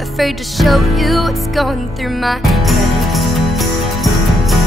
afraid to show you what's going through my head.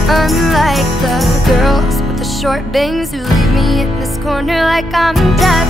Unlike the girls with the short bangs who leave me in this corner like I'm deaf.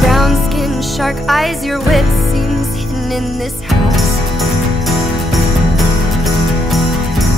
Brown skin, shark eyes, your wit seems hidden in this house.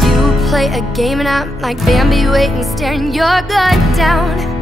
You play a game and I'm like Bambi waiting, staring your gut down.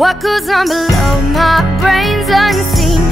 What goes on below my brain's unseen.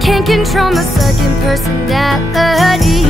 Can't control my second personality.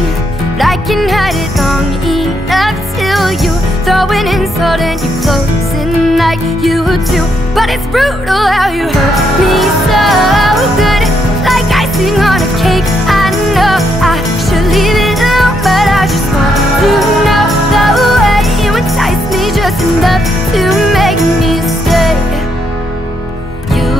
But I can hide it long enough till you Throw an insult and you close in like you do. But it's brutal how you hurt me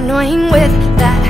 annoying with that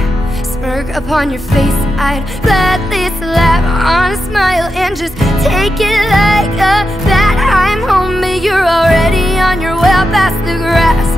smirk upon your face. I'd gladly slap on a smile and just take it like a bat. I'm home but you're already on your way past the grass.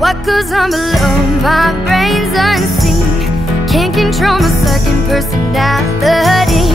What goes on below? My brain's unseen. Can't control my second personality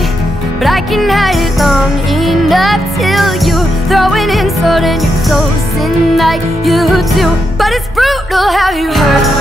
But I can hide it long enough till you throw an insult and you're close in like you do. But it's brutal how you hurt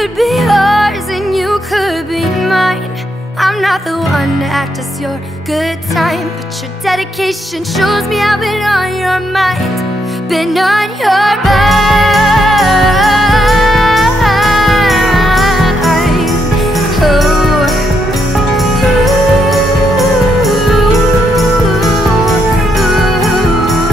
could be yours and you could be mine. I'm not the one to act as your good time But your dedication shows me I've been on your mind Been on your mind.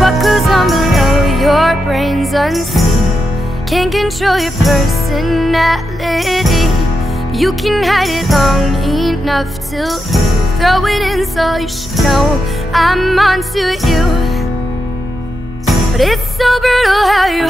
What goes on below your brain's unseen Can't control your personality. You can hide it long enough till you throw it in so you should know I'm onto you. But it's so brutal how you